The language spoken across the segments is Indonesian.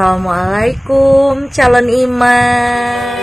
Assalamualaikum calon imam.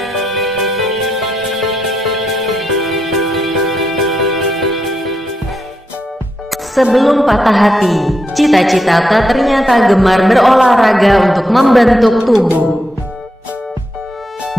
Sebelum patah hati, cita-cita tak ternyata gemar berolahraga untuk membentuk tubuh.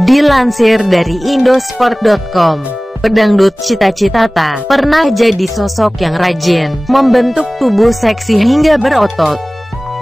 Dilansir dari indosport.com, pedangdut cita-cita pernah jadi sosok yang rajin, membentuk tubuh seksi hingga berotot.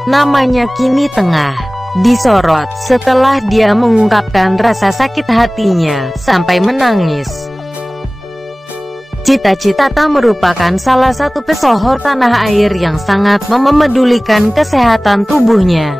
Namanya kini tengah disorot setelah dia mengungkapkan rasa sakit hatinya sampai menangis. Cita-cita tak merupakan salah satu pesohor tanah air yang sangat memedulikan kesehatan tubuhnya.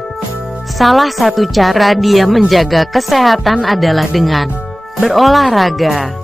Salah satu cara dia menjaga kesehatan adalah dengan berolahraga.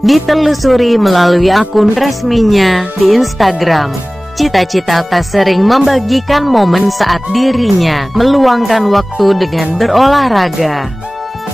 Ditelusuri melalui akun resminya di Instagram, Cita-cita tak sering membagikan momen saat dirinya meluangkan waktu dengan berolahraga.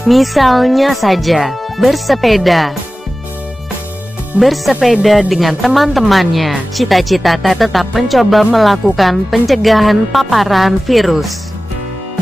Misalnya saja, bersepeda, bersepeda dengan teman-temannya, cita-cita tetap mencoba melakukan pencegahan paparan virus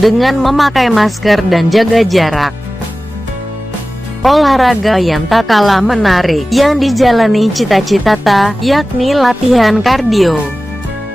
dengan memakai masker dan jaga jarak. Olahraga yang tak kalah menarik yang dijalani cita-cita yakni latihan kardio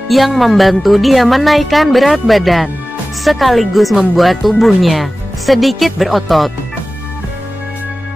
yang membantu dia menaikkan berat badan sekaligus membuat tubuhnya sedikit berotot.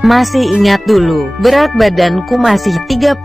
Masih ingat dulu, berat badanku masih 36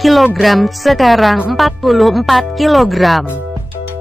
kg, sekarang 44 kg.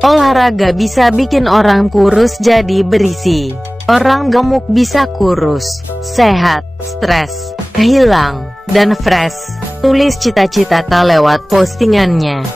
Olahraga bisa bikin orang kurus jadi berisi. Orang gemuk bisa kurus, sehat, stres, hilang, dan fresh. Tulis cita-cita tak lewat postingannya.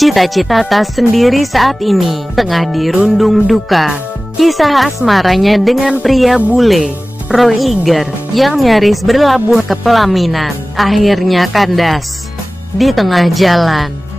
Cita-cita tak sendiri saat ini, tengah dirundung duka. Kisah asmaranya dengan pria bule Roy Iger, yang nyaris berlabuh ke pelaminan, akhirnya kandas di tengah jalan.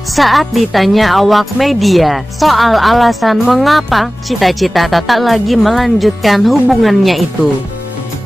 Saat ditanya awak media soal alasan mengapa cita-cita tak lagi melanjutkan hubungannya itu,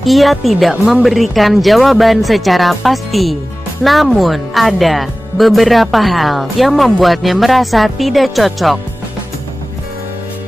ia tidak memberikan jawaban secara pasti. Namun, ada beberapa hal yang membuatnya merasa tidak cocok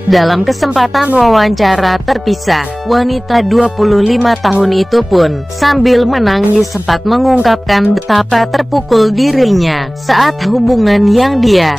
dalam kesempatan wawancara terpisah, wanita 25 tahun itu pun, sambil menangis sempat mengungkapkan betapa terpukul dirinya, saat hubungan yang dia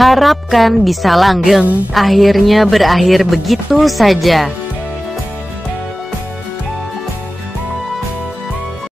harapkan bisa langgeng, akhirnya berakhir begitu saja.